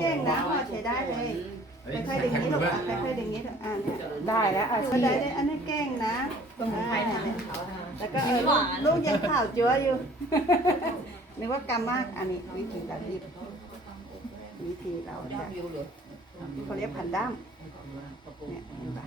เก่งนะพอใช้ได้เลยค่อยๆดึงนี้ลูกอะค่อยๆดึงนี้เถอะอ่าเนี่ยได้แล้วอาก็ชีได้พเลยอันนี้เก่งนะสมุนไพรทอ่าเนี่ยแล้วก็เออลูกลูกยังข่าวจั๊วอยู่นึกว่ากรรมมากอันนี้วิธีการรีดวิธีเราจะเขาเรียกพันด้ามเนี่ยเห็นปะ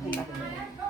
เห็นปะ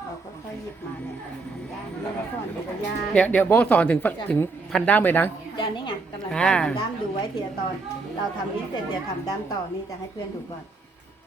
เราก็ค่อยหยิบมาเนี่ยพันด้ามเราสอนตัวอยางเดี๋ยวเดี๋ยวโบสอนถึงถึงพันด้ามเลยนะจานนี้ไงกำ ลังอ่า ทำด้ามดูไว้ทีละตอน เราทำนี้เสร็จเดี๋ยวทำด้ามต่อนี่จะให้เพื่อนดูก่อน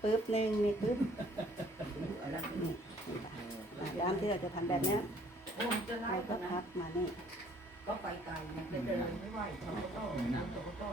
ปึ๊บหนึ่งนี่ปึ๊บนี่อะด้ามที่เราจะทำแบบเนี้ยเราก็พับมานี่ก็ไปไกลเนี่ยเดินไม่ไหว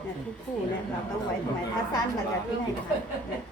เนี่ยทุกคู่เนี่ยเราต้องไว้ตรงไหนถ้าสั้นเราจะทิ้งให้ขาดเนี่ย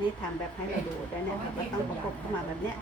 นี่ทำแบบให้เราดูได้เนี่ยเราก็ต้องประกบเข้ามาแบบเนี้ย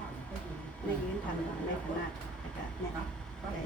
ในยืนทำในขนาดแบบเนี่ยใหญ่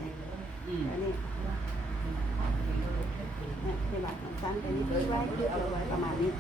อันนี้เนี่ยที่ว่ามันสั้นไปนิดนึงไว้เพื่อเอาไว้ประมาณนี้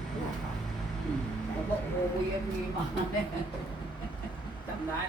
ผมบอกโอ้ยมีมาเนี่ยจำได้